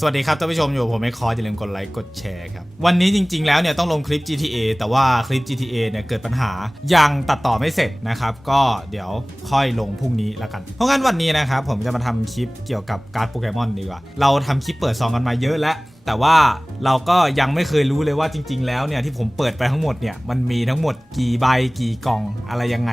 สวัสดีครับท่านผู้ชมอยู่ผมไอคออย่าลืมกดไลค์กดแชร์ครับ วันนี้จริง ๆ แล้วเนี่ยต้องลงคลิป GTA แต่ว่าคลิป GTA เนี่ยเกิดปัญหายังตัดต่อไม่เสร็จนะครับ ก็เดี๋ยวค่อยลงพรุ่งนี้ล้วกัน เพราะงั้นวันนี้นะครับผมจะมาทำคลิปเกี่ยวกับการ์ดโปเกมอนดีกว่า เราทำคลิปเปิดซองกันมาเยอะแล้วแต่ว่าเราก็ยังไม่เคยรู้เลยว่าจริง ๆ แล้วเนี่ยที่ผมเปิดไปทั้งหมดเนี่ยมันมีทั้งหมดกี่ใบกี่กล่องอะไรยังไง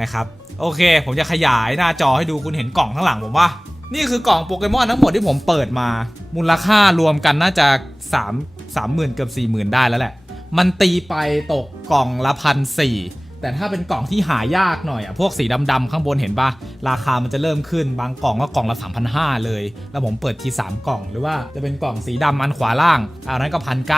นะครับโอเค ผมจะขยายหน้าจอให้ดูคุณเห็นกล่องข้างหลังผมว่า นี่คือกล่องโปเกมอนทั้งหมดที่ผมเปิดมา มูลค่ารวมกันน่าจะ 3 3 0,000เกือบ40,000 ได้แล้วแหละ มันตีไปตกกล่องละพันสี่แต่ถ้าเป็นกล่องที่หายากหน่อยอะพวกสีดำๆข้างบนเห็นปะราคามันจะเริ่มขึ้นบางกล่องก็กล่องละ 3,500 เลย แล้วผมเปิดที 3 กล่องหรือว่าจะเป็นกล่องสีดำอันขวาล่างอันนั้นก็พันเ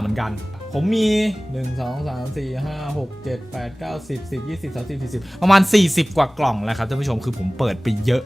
เหมือนกัน ผมมี 1 2 3 4 5 6 7 8 9 10 10 20 30 40 ประมาณ 40 กว่ากล่องแล้วครับท่านผู้ชมคือผมเปิดไปเยอะ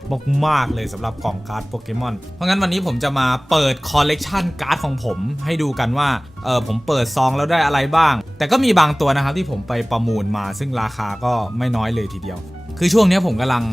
มากๆเลยสำหรับกล่องการ์ดโปเกมอน เพราะงั้นวันนี้ผมจะมาเปิดคอลเลกชันการ์ดของผมให้ดูกันว่าเออผมเปิดซองแล้วได้อะไรบ้าง แต่ก็มีบางตัวนะครับที่ผมไปประมูลมา ซึ่งราคาก็ไม่น้อยเลยทีเดียว คือช่วงนี้ผมกำลัง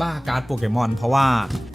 บ้าการ์ดโปเกมอน เพราะว่า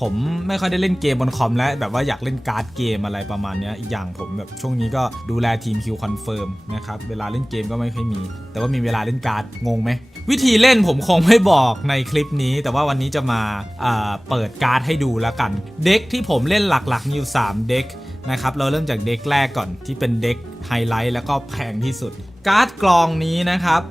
ผมไม่ค่อยได้เล่นเกมบนคอมและแบบว่าอยากเล่นการ์ดเกมอะไรประมาณนี้อีกอย่างผมแบบช่วงนี้ก็ดูแลทีมคิวคอนเฟิร์มนะครับเวลาเล่นเกมก็ไม่ค่อยมี แต่ว่ามีเวลาเล่นการ์ดงงไหมวิธีเล่นผมคงไม่บอกในคลิปนี้ แต่ว่าวันนี้จะมาอ่าเปิดการ์ดให้ดูแล้วกัน เด็กที่ผมเล่นหลักๆมีอยู่3เด็กนะครับเราเริ่มจากเด็กแรกก่อนที่เป็นเด็กไฮไลท์แล้วก็แพงที่สุด การ์ดกลองนี้นะครับ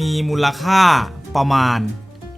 มีมูลค่าประมาณ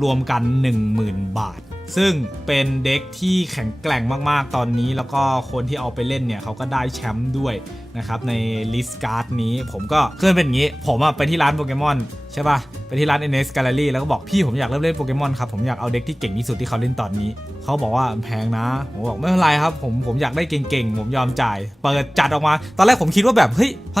รวมกัน 10,000 บาท ซึ่งเป็นเด็กที่แข็งแกร่งมากๆ ตอนนี้ แล้วก็คนที่เอาไปเล่นเนี่ยเขาก็ได้แชมป์ด้วยนะครับในลิสการ์ดนี้ผมก็เคยเป็นอย่างนี้ ผมอะไปที่ร้านโปเกมอนใช่ป่ะ ไปที่ร้าน NS Gallery แล้วก็บอกพี่ผมอยากเริ่มเล่นโปเกมอนครับ ผมอยากเอาเด็กที่เก่งที่สุดที่เขาเล่นตอนนี้ เขาบอกว่าแพงนะ ผมบอกไม่เป็นไรครับ ผมผมอยากได้เก่งๆ ผมยอมจ่าย เปิดจัดออกมา ตอนแรกผมคิดว่าแบบเฮ้ยพั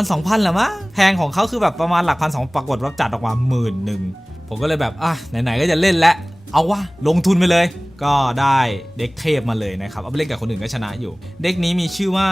นสองพันละมั้งแพงของเขาคือแบบประมาณหลักพันสองปรากฏว่าจัดออกมาหมื่นหนึ่ง ผมก็เลยแบบอะไหนๆก็จะเล่นแล้วเอาวะลงทุนไปเลย ก็ได้เด็กเทพมาเลยนะครับ เอาไปเล่นกับคนอื่นก็ชนะอยู่ เด็กนี้มีชื่อว่า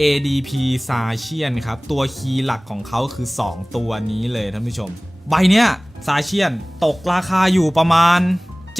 ADP s a c h i a n ครับ ตัวคีย์หลักของเขาคือ 2 ตัวนี้เลยท่านผู้ชม ใบเนี้ยซาเชียนตกราคาอยู่ประมาณ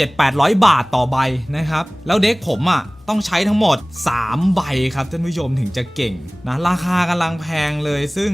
7-800 บาทต่อใบนะครับ แล้วเด็กผมอะต้องใช้ทั้งหมด 3 ใบครับท่านผู้ชมถึงจะเก่งนะราคากำลังแพงเลยซึ่ง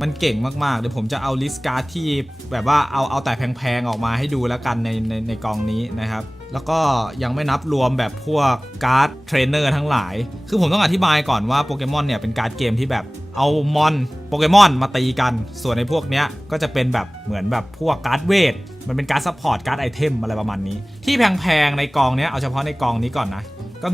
มันเก่งมากๆ เดี๋ยวผมจะเอาลิสต์การ์ดที่แบบว่าเอาเอาแต่แพงๆ ออกมาให้ดูแล้วกันในในในกองนี้นะครับแล้วก็ยังไม่นับรวมแบบพวกการ์ดเทรนเนอร์ทั้งหลาย คือผมต้องอธิบายก่อนว่าโปเกมอนเนี่ยเป็นการ์ดเกมที่แบบเอามอนโปเกมอนมาตีกัน ส่วนในพวกเนี้ยก็จะเป็นแบบเหมือนแบบพวกการ์ดเวท มันเป็นการ์ดซัพพอร์ตการ์ดไอเทมอะไรประมาณนี้ ที่แพงๆในกองเนี้ยเอาเฉพาะในกองนี้ก่อนนะ ก็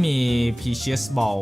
มี Precious Ball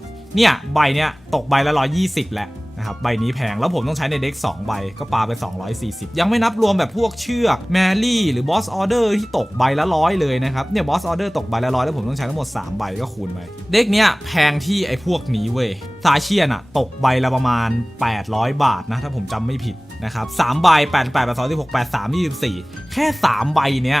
เนี่ยใบเนี้ยตกใบละ120แหละ นะครับใบนี้แพงแล้วผมต้องใช้ในเด็ก2ใบก็ปาไป 240 ยังไม่นับรวมแบบพวกเชือกแมรี่หรือบอสออเดอร์ที่ตกใบละร้อยเลยนะครับเนี่ยบอสออเดอร์ตกใบละร้อยแล้วผมต้องใช้ทั้งหมด 3 ใบก็คูณไปเด็กเนี้ยแพงที่ไอ้พวกนี้เว้ยซาเชียนอะตกใบละประมาณ 800 บาทนะถ้าผมจำไม่ผิดนะครับ3ใบ8 8 8 2 6 8 3 24แค่3ใบเนี้ย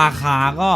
ราคาก็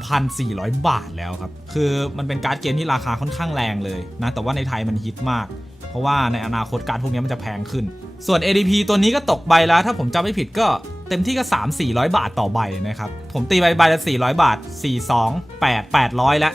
2,400 บาทแล้วครับ คือมันเป็นการ์ดเกมที่ราคาค่อนข้างแรงเลยนะ แต่ว่าในไทยมันฮิตมาก เพราะว่าในอนาคตการพวกนี้มันจะแพงขึ้น ส่วน ADP ตัวนี้ก็ตกใบแล้ว ถ้าผมจำไม่ผิดก็เต็มที่ก็ 3 400 บาทต่อใบนะครับ ผมตีใบใบละ 400 บาท 4 2 8 800 แล้ว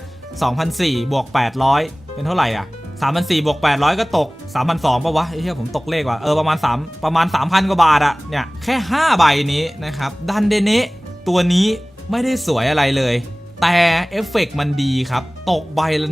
2,004บวก800 เป็นเท่าไหร่อะ3,004บวก800 ก็ตก3,200ป่ะวะไอ้เหี้ยผมตกเลขว่ะ เออประมาณ 3 ประมาณ 3,000 กว่าบาทอะเนี่ย แค่ 5 ใบนี้นะครับ ดันเดเนะตัวนี้ไม่ได้สวยอะไรเลย แต่เอฟเฟกต์มันดีครับ ตกใบละ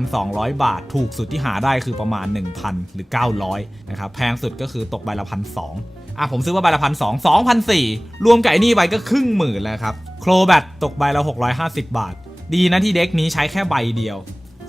1,200 บาท ถูกสุดที่หาได้คือประมาณ 1,000 หรือ 900 นะครับ แพงสุดก็คือตกใบละพันสองอะผมซื้อมาใบละพันสองสองพันสี่รวมกับไอ้นี่ใบก็ครึ่งหมื่นแล้วครับ โครแบตตกใบละ 650 บาท ดีนะที่เด็กนี้ใช้แค่ใบเดียว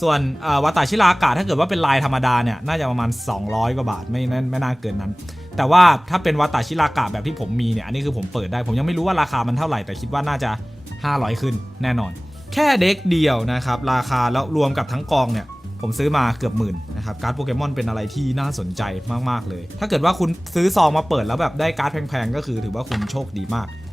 ส่วนวาตาชิรากะถ้าเกิดว่าเป็นลายธรรมดาเนี่ย น่าจะประมาณ 200 กว่าบาท ไม่ไม่ไม่น่าเกินนั้น แต่ว่าถ้าเป็นวาตาชิรากะแบบที่ผมมีเนี่ย อันนี้คือผมเปิดได้ ผมยังไม่รู้ว่าราคามันเท่าไหร่ แต่คิดว่าน่าจะ 500 ขึ้นแน่นอน แค่เด็กเดียวนะครับ ราคาแล้วรวมกับทั้งกองเนี่ย ผมซื้อมาเกือบหมื่นนะครับการ์ดโปเกมอนเป็นอะไรที่น่าสนใจมาก ๆ เลย ถ้าเกิดว่าคุณซื้อซองมาเปิดแล้วแบบได้การ์ดแพง ๆ ก็คือถือว่าคุณโชคดีมาก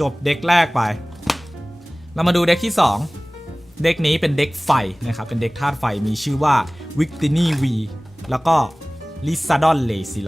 จบเด็กแรกไป เรามาดูเด็กที่ 2 เด็กนี้เป็นเด็กไฟนะครับเป็นเด็กธาตุไฟมีชื่อว่า v i c t i n y V แล้วก็ l i s a d o n l e s i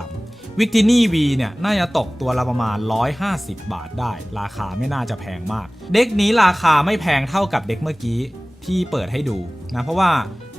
l u m v i c t i n y V เนี่ยน่าจะตกตัวละประมาณ 150 บาทได้ ราคาไม่น่าจะแพงมาก เด็กนี้ราคาไม่แพงเท่ากับเด็กเมื่อกี้ที่เปิดให้ดูนะเพราะว่า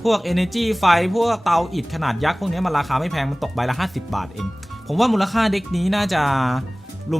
พวก Energy ไฟพวกเตาอิฐขนาดยักษ์พวกนี้มันราคาไม่แพงมันตกใบละ 50 บาทเอง ผมว่ามูลค่าเด็กนี้น่าจะ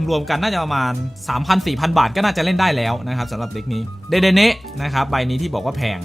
รวมๆกันน่าจะประมาณ 3,000-4,000 บาทก็น่าจะเล่นได้แล้วนะครับสำหรับเด็กนี้เดเดเนะนะครับใบนี้ที่บอกว่าแพง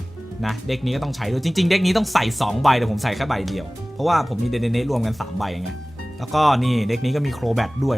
นะเด็กนี้ก็ต้องใช้ด้วยจริง ๆ เด็กนี้ต้องใส่ 2 ใบแต่ผมใส่แค่ใบเดียว เพราะว่าผมมีเดเดเนะรวมกัน 3 ใบไง แล้วก็นี่เด็กนี้ก็มีโครแบตด้วย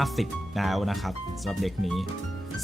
650แล้วนะครับสำหรับเด็กนี้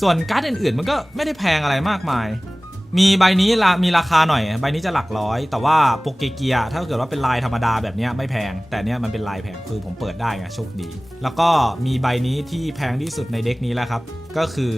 ส่วนการ์ดอื่นๆ มันก็ไม่ได้แพงอะไรมากมาย มีใบนี้ละมีราคาหน่อย ใบนี้จะหลักร้อย แต่ว่าโปเกเกียถ้าเกิดว่าเป็นลายธรรมดาแบบนี้ไม่แพง แต่เนี้ยมันเป็นลายแพงคือผมเปิดได้ไงโชคดี แล้วก็มีใบนี้ที่แพงที่สุดในเด็กนี้แล้วครับ ก็คือ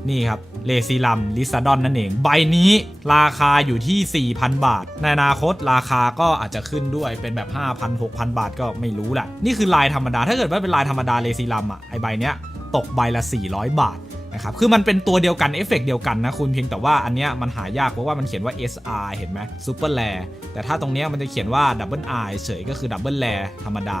นี่ครับเลซิลัมลิซาดอนนั่นเอง ใบนี้ราคาอยู่ที่ 4,000 บาท ในอนาคตราคาก็อาจจะขึ้นด้วยเป็นแบบ 5,000 6,000 บาทก็ไม่รู้แหละนี่คือลายธรรมดาถ้าเกิดว่าเป็นลายธรรมดาเลซิลัมอะไอใบเนี้ยตกใบละ 400 บาท นะครับ คือมันเป็นตัวเดียวกันเอฟเฟกต์เดียวกันนะคุณเพียงแต่ว่าอันเนี้ยมันหายากเพราะว่ามันเขียนว่า SR เห็นไหม Super Rare แต่ถ้าตรงเนี้ยมันจะเขียนว่า Double R เฉยก็คือ Double Rare ธรรมดา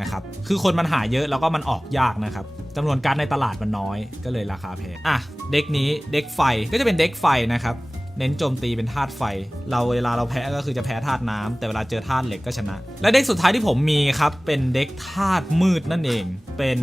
นะครับ คือคนมันหาเยอะแล้วก็มันออกยากนะครับจำนวนการในตลาดมันน้อยก็เลยราคาแพง อะ เด็กนี้เด็กไฟก็จะเป็นเด็กไฟนะครับ เน้นโจมตีเป็นธาตุไฟ เราเวลาเราแพ้ก็คือจะแพ้ธาตุน้ำแต่เวลาเจอธาตุเหล็กก็ชนะ และเด็กสุดท้ายที่ผมมีครับเป็นเด็กธาตุมืดนั่นเอง เป็น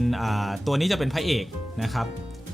ตัวนี้จะเป็นพระเอกนะครับ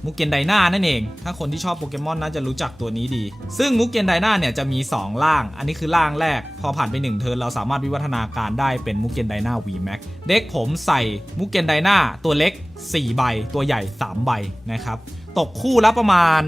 มุกเกนไดนานั่นเอง ถ้าคนที่ชอบโปเกมอนน่าจะรู้จักตัวนี้ดี ซึ่งมุกเกนไดนาเนี่ยจะมี2ร่าง อันนี้คือร่างแรก พอผ่านไป 1 เทิร์นเราสามารถวิวัฒนาการได้เป็นมุกเกนไดนา VMAX เด็กผมใส่มุกเกนไดนาตัวเล็ก 4 ใบ ตัวใหญ่ 3 ใบนะครับ ตกคู่ละประมาณ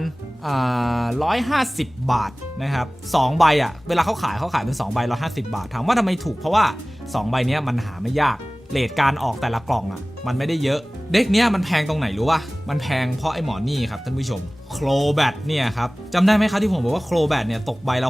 ร้อยห้าสิบบาทนะครับสองใบอะ่ะ เวลาเขาขายเขาขายเป็น2ใบร้อยห้าสิบาท ถามว่าทำไมถูกเพราะว่า 2 ใบนี้มันหาไม่ยาก เลทการออกแต่ละกล่องอะ่ะ มันไม่ได้เยอะ เด็กเนี้ยมันแพงตรงไหนรู้ป่ะ มันแพงเพราะไอ้หมอนี่ครับท่านผู้ชม โครแบตเนี่ยครับจำได้ไหมครับที่ผมบอกว่าโครแบตเนี่ยตกใบละ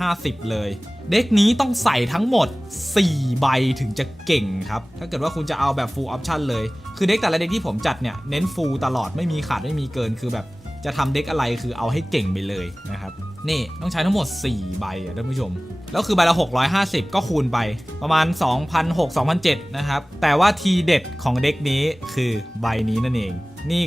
650 เลย เด็กนี้ต้องใส่ทั้งหมด 4 ใบถึงจะเก่งครับ ถ้าเกิดว่าคุณจะเอาแบบ full option เลย คือเด็กแต่ละเด็กที่ผมจัดเนี่ยเน้น full ตลอดไม่มีขาดไม่มีเกินคือแบบจะทำเด็กอะไรคือเอาให้เก่งไปเลยนะครับ นี่ต้องใช้ทั้งหมด 4 ใบอะท่านผู้ชม แล้วคือใบละ 650 ก็คูณไปประมาณ 2,006 2,007นะครับ แต่ว่าทีเด็ดของเด็กนี้คือใบนี้นั่นเอง นี่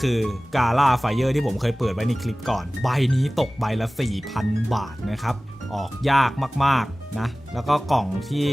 คือกาล่าไฟเยอร์ที่ผมเคยเปิดไว้ในคลิปก่อน ใบนี้ตกใบละ 4,000 บาทนะครับ ออกยากมากๆนะแล้วก็กล่องที่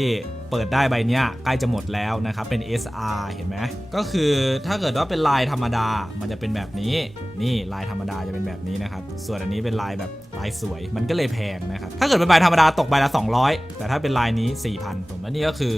เปิดได้ใบเนี้ยใกล้จะหมดแล้วนะครับเป็น SR เห็นไหมก็คือถ้าเกิดว่าเป็นลายธรรมดามันจะเป็นแบบนี้ นี่ลายธรรมดาจะเป็นแบบนี้นะครับส่วนอันนี้เป็นลายแบบลายสวยมันก็เลยแพงนะครับถ้าเกิดเป็นใบธรรมดาตกใบละ 200 แต่ถ้าเป็นลายนี้ 4,000 ผมว่านี่ก็คือ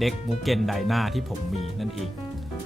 เด็กมูเกนไดนาที่ผมมีนั่นเอง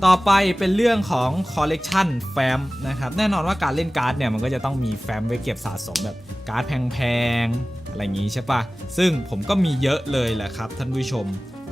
ต่อไปเป็นเรื่องของคอลเลกชันแฟ้มนะครับแน่นอนว่าการเล่นการ์ดเนี่ยมันก็จะต้องมีแฟ้มไว้เก็บสะสมแบบการ์ดแพงๆ อะไรอย่างงี้ใช่ปะซึ่งผมก็มีเยอะเลยแหละครับท่านผู้ชม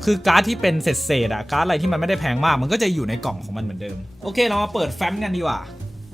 คือการ์ดที่เป็นเศษๆอะการ์ดอะไรที่มันไม่ได้แพงมาก มันก็จะอยู่ในกล่องของมันเหมือนเดิม โอเค เรามาเปิดแฟ้มกันดีกว่า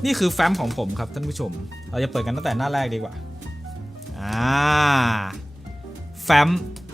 นี่คือแฟ้มของผมครับท่านผู้ชม เราจะเปิดกันตั้งแต่หน้าแรกดีกว่า อ่า แฟ้ม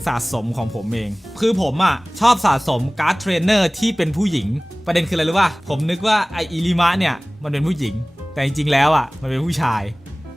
สะสมของผมเอง คือผมอะชอบสะสมการ์ดเทรนเนอร์ที่เป็นผู้หญิง ประเด็นคืออะไรรู้ป่ะ ผมนึกว่าไออิริมะเนี่ยมันเป็นผู้หญิง แต่จริงๆแล้วอะมันเป็นผู้ชาย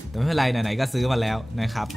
แต่ไม่เป็นไรไหนๆก็ซื้อมาแล้วนะครับ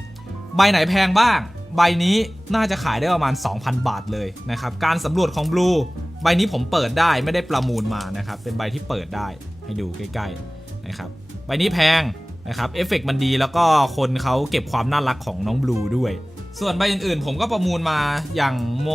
ใบไหนแพงบ้าง ใบนี้น่าจะขายได้ประมาณ 2,000 บาทเลยนะครับ การสำรวจของ Blue ใบนี้ผมเปิดได้ไม่ได้ประมูลมานะครับ เป็นใบที่เปิดได้ให้ดูใกล้ๆนะครับ ใบนี้แพงนะครับเอฟเฟกต์มันดีแล้วก็คนเขาเก็บความน่ารักของน้องบลูด้วย ส่วนใบอื่นๆ ผมก็ประมูลมาอย่างโม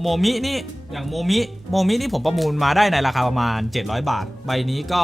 โมมินี่อย่างโมมิโมมินี่ผมประมูลมาได้ในราคาประมาณ 700 บาท ใบนี้ก็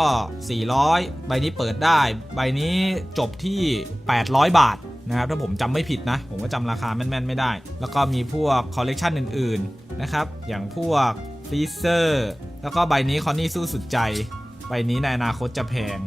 400 ใบนี้เปิดได้ ใบนี้จบที่ 800 บาท นะครับถ้าผมจำไม่ผิดนะ ผมก็จำราคาแม่นๆไม่ได้ แล้วก็มีพวกคอลเลกชันอื่นๆนะครับอย่างพวกฟรีเซอร์แล้วก็ใบนี้คอนนี่สู้สุดใจ ใบนี้ในอนาคตจะแพง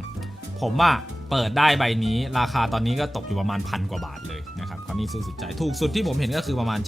ผมอะเปิดได้ใบนี้ ราคาตอนนี้ก็ตกอยู่ประมาณพันกว่าบาทเลยนะครับคราวนี้สู้สุดใจ ถูกสุดที่ผมเห็นก็คือประมาณ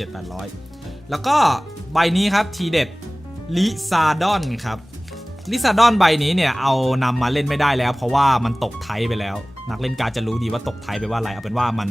7-800 แล้วก็ใบนี้ครับทีเด็ดลิซาดอนครับ ลิซาดอนใบนี้เนี่ยเอานำมาเล่นไม่ได้แล้ว เพราะว่ามันตกไทยไปแล้ว นักเล่นการดจะรู้ดีว่าตกไทยไปว่าอะไรเอาเป็นว่ามัน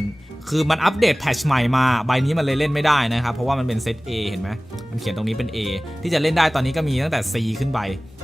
คือมันอัปเดตแพชใหม่มาใบนี้มันเลยเล่นไม่ได้นะครับเพราะว่ามันเป็นเซต A เห็นไหมมันเขียนตรงนี้เป็น A ที่จะเล่นได้ตอนนี้ก็มีตั้งแต่ C ขึ้นไป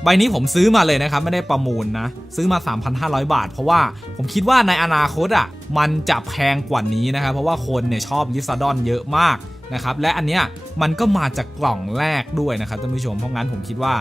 ใบนี้ผมซื้อมาเลยนะครับไม่ได้ประมูลนะซื้อมา 3,500 บาท เพราะว่าผมคิดว่าในอนาคตอะมันจะแพงกว่านี้นะครับเพราะว่าคนเนี่ยชอบลิซาดอนเยอะมากนะครับและอันเนี้ยมันก็มาจากกล่องแรกด้วยนะครับท่านผู้ชมเพราะงั้นผมคิดว่า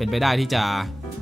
เป็นไปได้ที่จะ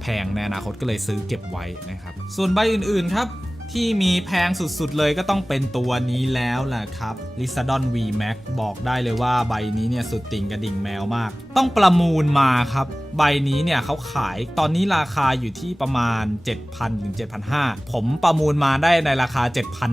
แพงในอนาคตก็เลยซื้อเก็บไว้นะครับ ส่วนใบอื่นๆครับที่มีแพงสุดๆเลยก็ต้องเป็นตัวนี้แล้วแหละครับ l i s a d o n V Max บอกได้เลยว่าใบนี้เนี่ยสุดติ่งกระดิ่งแมวมาก ต้องประมูลมาครับ ใบนี้เนี่ยเขาขายตอนนี้ราคาอยู่ที่ประมาณ 7,000ถึง7,500 ผมประมูลมาได้ในราคา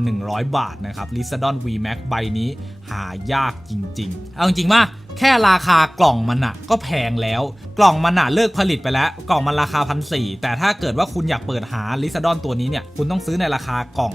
7,100 บาทนะครับ l i s a d o n V Max ใบนี้หายากจริง ๆ เอาจริงๆว่า แค่ราคากล่องมันอะก็แพงแล้ว กล่องมันอะเลิกผลิตไปแล้ว กล่องมันราคาพันสแต่ถ้าเกิดว่าคุณอยากเปิดหา l i s a d o n ตัวนี้เนี่ยคุณต้องซื้อในราคากล่อง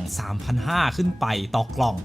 3,500 ขึ้นไปต่อกล่อง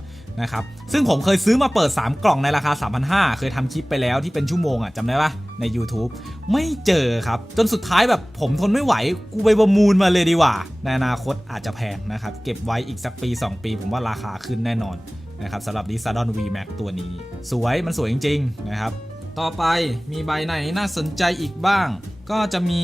นะครับซึ่งผมเคยซื้อมาเปิด 3 กล่องในราคา 3,500 เคยทำคลิปไปแล้วที่เป็นชั่วโมงอะจำได้ปะใน YouTube ไม่เจอครับ จนสุดท้ายแบบผมทนไม่ไหว กูไปประมูลมาเลยดีกว่า ในอนาคตอาจจะแพงนะครับ เก็บไว้อีกสักปี 2 ปี ผมว่าราคาขึ้นแน่นอน นะครับสำหรับ l i s a d o n V Max ตัวนี้ สวยมันสวยจริง ๆ นะครับ ต่อไปมีใบไหนน่าสนใจอีกบ้าง ก็จะมี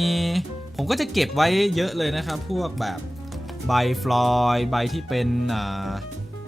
ผมก็จะเก็บไว้เยอะเลยนะครับ พวกแบบใบฟลอยใบที่เป็นอ่า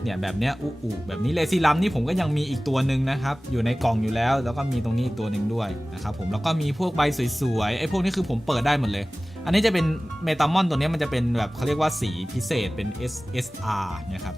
เนี่ยแบบเนี้ยอุอุแบบนี้เลซี่ลัมนี่ผมก็ยังมีอีกตัวหนึ่งนะครับ อยู่ในกล่องอยู่แล้ว แล้วก็มีตรงนี้อีกตัวหนึ่งด้วยนะครับผมแล้วก็มีพวกใบสวยๆไอ้พวกนี้คือผมเปิดได้หมดเลย อันนี้จะเป็นเมตามอนตัวนี้มันจะเป็นแบบเขาเรียกว่าสีพิเศษเป็น SSR นะครับ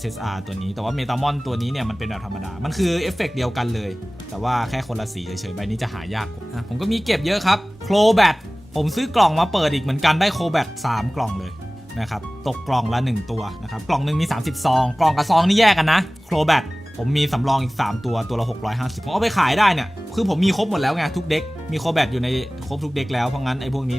SSR ตัวนี้ แต่ว่าเมตามอนตัวนี้เนี่ยมันเป็นแบบธรรมดา มันคือเอฟเฟกต์เดียวกันเลย แต่ว่าแค่คนละสีเฉยๆ ใบนี้จะหายากผมก็มีเก็บเยอะครับโคลแบตผมซื้อกล่องมาเปิดอีกเหมือนกันได้โคลแบต3กล่องเลยนะครับ ตกกล่องละ 1 ตัวนะครับ กล่องหนึ่งมี 30 ซอง กล่องกับซองนี่แยกกันนะ โคลแบต ผมมีสำรองอีก 3 ตัวตัวละ 650 ผมเอาไปขายได้เนี่ย คือผมมีครบหมดแล้วไงทุกเด็ก มีโคแบตอยู่ในครบทุกเด็กแล้ว เพราะงั้นไอ้พวกนี้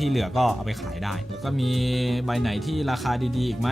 ที่เหลือก็เอาไปขายได้ แล้วก็มีใบไหนที่ราคาดีๆ อีกไหม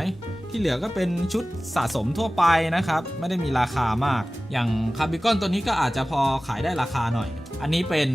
ที่เหลือก็เป็นชุดสะสมทั่วไปนะครับ ไม่ได้มีราคามาก อย่างคาร์บิคอนตัวนี้ก็อาจจะพอขายได้ราคาหน่อย อันนี้เป็น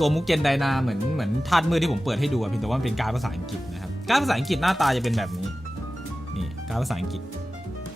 ตัวมุกเกนไดนาเหมือนเหมือนธาตุมือที่ผมเปิดให้ดูอะเพียงแต่ว่ามันเป็นการภาษาอังกฤษนะครับ การภาษาอังกฤษหน้าตาจะเป็นแบบนี้ นี่การภาษาอังกฤษ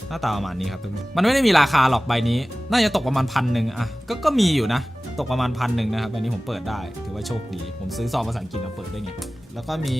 หน้าตาประมาณนี้ครับมันไม่ได้มีราคาหรอกใบนี้ น่าจะตกประมาณพันหนึ่งอะก็ก็มีอยู่นะ ตกประมาณพันหนึ่งนะครับใบนี้ผมเปิดได้ ถือว่าโชคดี ผมซื้อซองภาษาอังกฤษมาเปิดได้ไง แล้วก็มี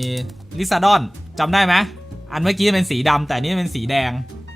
ลิซาดอนจำได้ไหมอันเมื่อกี้เป็นสีดำแต่นี้เป็นสีแดง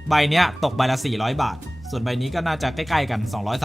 ใบนี้ตกใบละ 400 บาท ส่วนใบนี้ก็น่าจะใกล้ ๆ กัน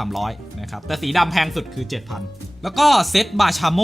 200-300นะครับ แต่สีดำแพงสุดคือ 7,000 แล้วก็เซตบาชาโม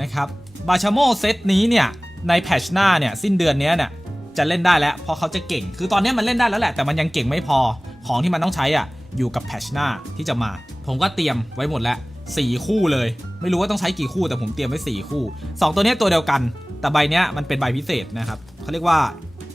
นะครับ บาชาโมเซตนี้เนี่ยในแพชหน้าเนี่ยสิ้นเดือนนี้เนี่ย จะเล่นได้แล้วเพราะเขาจะเก่ง คือตอนนี้มันเล่นได้แล้วแหละแต่มันยังเก่งไม่พอของที่มันต้องใช้อะอยู่กับแพชหน้าที่จะมา ผมก็เตรียมไว้หมดแล้ว4คู่เลย ไม่รู้ว่าต้องใช้กี่คู่แต่ผมเตรียมไว้ 4 คู่ 2 ตัวนี้ตัวเดียวกัน แต่ใบเนี้ยมันเป็นใบพิเศษนะครับเขาเรียกว่า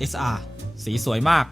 SR สีสวยมาก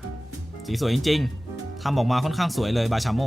สีสวยจริง ๆทำออกมาค่อนข้างสวยเลยบาชาโม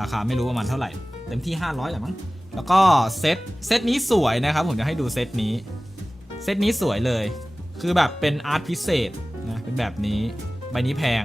ราคาไม่รู้ประมาณเท่าไหร่ เต็มที่ 500แหละมั้งแล้วก็เซตเซตนี้สวยนะครับ ผมจะให้ดูเซตนี้ เซตนี้สวยเลย คือแบบเป็นอาร์ตพิเศษ นะเป็นแบบนี้ใบนี้แพง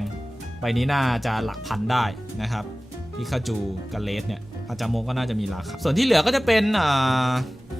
ใบนี้น่าจะหลักพันได้นะครับพิคาจูกับเลสเนี่ยพาจาโมก็น่าจะมีราคาส่วนที่เหลือก็จะเป็นอ่า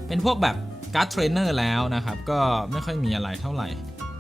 เป็นพวกแบบการ์ดเทรนเนอร์แล้วนะครับ ก็ไม่ค่อยมีอะไรเท่าไหร่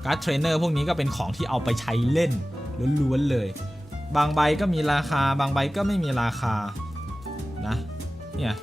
การ์ดเทรนเนอร์พวกนี้ก็เป็นของที่เอาไปใช้เล่นล้วนๆเลย บางใบก็มีราคา บางใบก็ไม่มีราคานะเนี่ย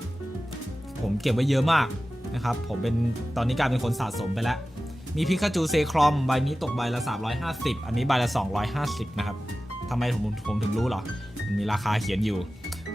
ผมเก็บไว้เยอะมากนะครับ ผมเป็นตอนนี้กลายเป็นคนสะสมไปแล้ว มีพิคาจูเซครอมใบนี้ตกใบละ 350 อันนี้ใบละ 250 นะครับทำไมผมผมถึงรู้หรอ มันมีราคาเขียนอยู่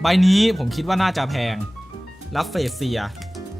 ใบนี้ผมคิดว่าน่าจะแพงลัฟเฟเซีย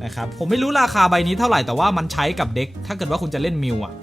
นะครับ ผมไม่รู้ราคาใบนี้เท่าไหร่แต่ว่ามันใช้กับเด็ก ถ้าเกิดว่าคุณจะเล่นมิวอะ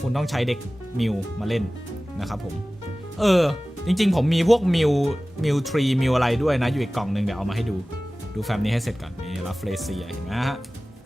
คุณต้องใช้เด็กมิวมาเล่นนะครับผม เออ จริงๆ ผมมีพวกมิวมิวทรีมิวอะไรด้วยนะ อยู่อีกกล่องหนึ่งเดี๋ยวเอามาให้ดู ดูแฟ้มนี้ให้เสร็จก่อนนี่ลัฟเฟเซียเห็นไหมฮะ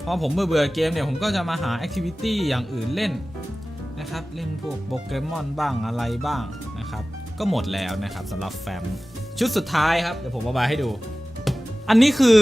อผมเบื่อเบื่อเกมเนี่ยผมก็จะมาหาแอคทิวิตี้อย่างอื่นเล่นนะครับ เล่นพวกโปเกมอนบ้างอะไรบ้างนะครับ ก็หมดแล้วนะครับสำหรับแฟ้มชุดสุดท้ายครับ เดี๋ยวผมเอามาให้ดู อันนี้คือ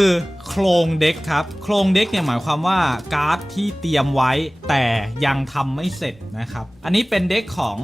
โครงเด็กครับ โครงเด็กเนี่ยหมายความว่าการ์ดที่เตรียมไว้แต่ยังทำไม่เสร็จนะครับ อันนี้เป็นเด็กของ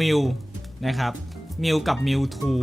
มิวนะครับมิวกับมิวทู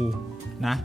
นะ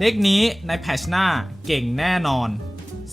เด็กนี้ในแพชหน้าเก่งแน่นอน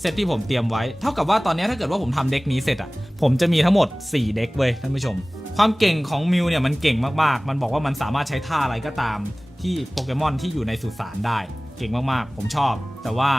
เซตที่ผมเตรียมไว้ เท่ากับว่าตอนนี้ถ้าเกิดว่าผมทำเด็กนี้เสร็จอะ ผมจะมีทั้งหมด 4 เด็กเว้ยท่านผู้ชม ความเก่งของมิวเนี่ยมันเก่งมากๆ มันบอกว่ามันสามารถใช้ท่าอะไรก็ตาม ที่โปเกมอนที่อยู่ในสุสานได้ เก่งมากๆ ผมชอบ แต่ว่า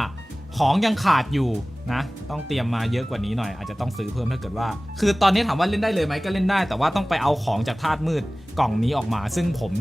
ของยังขาดอยู่นะต้องเตรียมมาเยอะกว่านี้หน่อยอาจจะต้องซื้อเพิ่มถ้าเกิดว่า คือตอนนี้ถามว่าเล่นได้เลยไหมก็เล่นได้ แต่ว่าต้องไปเอาของจากธาตุมืดกล่องนี้ออกมา ซึ่งผม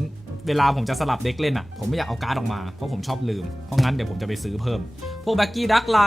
เวลาผมจะสลับเด็กเล่นอะ ผมไม่อยากเอาการ์ดออกมา เพราะผมชอบลืม เพราะงั้นเดี๋ยวผมจะไปซื้อเพิ่ม พวกแบ็กกี้ดักไล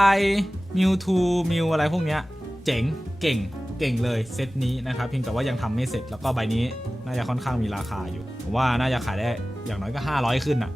มิวทูมิวอะไรพวกเนี้ย เจ๋งเก่งเก่งเลยเซตนี้นะครับเพียงแต่ว่ายังทำไม่เสร็จแล้วก็ใบนี้น่าจะค่อนข้างมีราคาอยู่ ผมว่าน่าจะขายได้อย่างน้อยก็ 500 ขึ้นอะ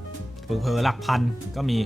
เพอเพอหลักพันก็มี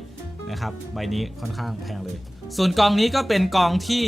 นะครับใบนี้ค่อนข้างแพงเลย ส่วนกองนี้ก็เป็นกองที่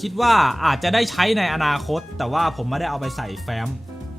คิดว่าอาจจะได้ใช้ในอนาคต แต่ว่าผมไม่ได้เอาไปใส่แฟ้ม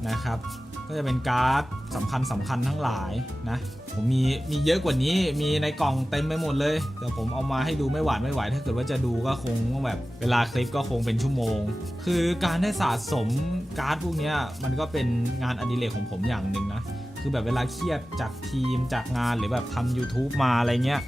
นะครับ ก็จะเป็นการ์ดสำคัญสำคัญทั้งหลายนะ ผมมีมีเยอะกว่านี้มีในกล่องเต็มไปหมดเลย แต่ผมเอามาให้ดูไม่หวาดไม่ไหว ถ้าเกิดว่าจะดูก็คงแบบเวลาคลิปก็คงเป็นชั่วโมง คือการได้สะสมการ์ดพวกนี้มันก็เป็นงานอดิเรกของผมอย่างหนึ่งนะ คือแบบเวลาเครียดจากทีมจากงานหรือแบบทำ YouTube มาอะไรเงี้ย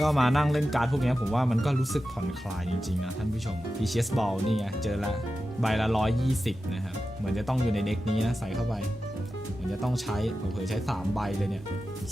ก็มานั่งเล่นการ์ดพวกนี้ผมว่ามันก็รู้สึกผ่อนคลายจริงๆนะท่านผู้ชม p c s Ball นี่ไงเจอละใบละ 120 นะครับ เหมือนจะต้องอยู่ในเด็กนี้นะใส่เข้าไป จะต้องใช้เผลอใช้ 3 ใบเลยเนี่ย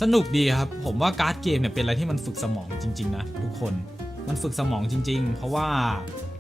สนุกดีครับ ผมว่าการ์ดเกมเนี่ยเป็นอะไรที่มันฝึกสมองจริง ๆ นะ ทุกคนมันฝึกสมองจริง ๆ เพราะว่า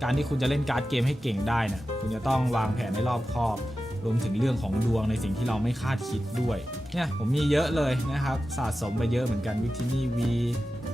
การที่คุณจะเล่นการ์ดเกมให้เก่งได้นี่ยคุณจะต้องวางแผนให้รอบคอบรวมถึงเรื่องของดวงในสิ่งที่เราไม่คาดคิดด้วยเนี่ยผมมีเยอะเลยนะครับสะสมไปเยอะเหมือนกันวิทินี่วี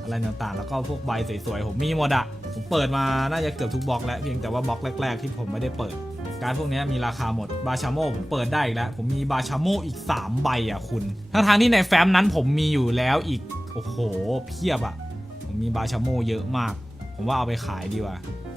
อะไรต่างๆ แล้วก็พวกใบสวยๆผมมีหมดอะผมเปิดมาน่าจะเกือบทุกบล็อกแล้วเพียงแต่ว่าบล็อกแรก ๆ ที่ผมไม่ได้เปิด การดพวกนี้มีราคาหมดบาชาโมผมเปิดได้อีกแล้ว ผมมีบาชาโมอีก 3 ใบอะคุณทั้งทางที่ในแฟ้มนั้นผมมีอยู่แล้วอีก โอ้โห เพียบอะ ผมมีบาชาโมเยอะมาก ผมว่าเอาไปขายดีกว่า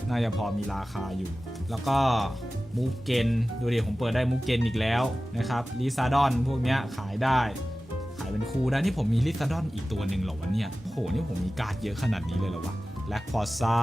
น่าจะพอมีราคาอยู่ แล้วก็มูเกนดูดิผมเปิดได้มูเกนอีกแล้วนะครับลิซาดอนพวกนี้ขายได้ขายเป็นคู่ได้ที่ผมมีลิซาดอนอีกตัวหนึ่งเหรอวะเนี่ยโหนี่ผมมีการ์ดเยอะขนาดนี้เลยเหรอวะแลคพอซ่า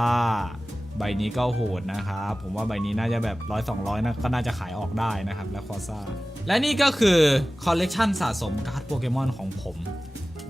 ใบนี้ก็โหดนะครับผมว่าใบนี้น่าจะแบบร้อยสองร้อยนะก็น่าจะขายออกได้นะครับและคอซ่าและนี่ก็คือคอลเลกชันสะสมการ์ดโปเกมอนของผม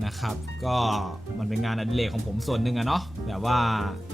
นะครับก็มันเป็นงานอดิเรกของผมส่วนหนึ่งอะเนาะแบบว่า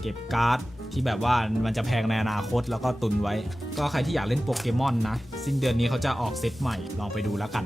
เก็บการ์ดที่แบบว่ามันจะแพงในอนาคตแล้วก็ตุนไว้ ก็ใครที่อยากเล่นโปเกมอนนะ สิ้นเดือนนี้เขาจะออกเซตใหม่ลองไปดูแล้วกัน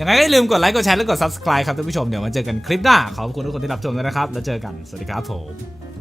ยังไงก็อย่าลืมกดไลค์กดแชร์และกด subscribe ครับท่านผู้ชมเดี๋ยวมาเจอกันคลิปหน้าขอบคุณทุกคนที่รับชมด้วยนะครับ แล้วเจอกันสวัสดีครับผม